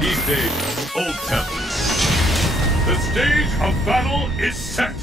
East Old Temple. The stage of battle is set.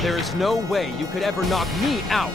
There is no way you could ever knock me out!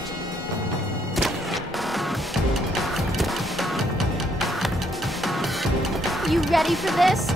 You ready for this?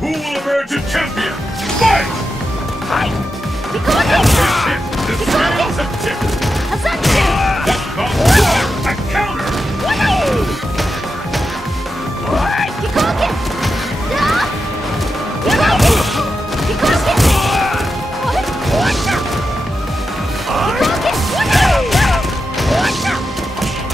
Who will emerge a champion? Fight! Hikoki! The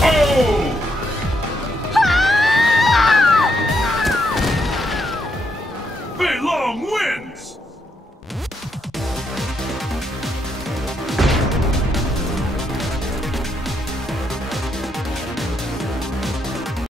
K.O. Fei Long wins.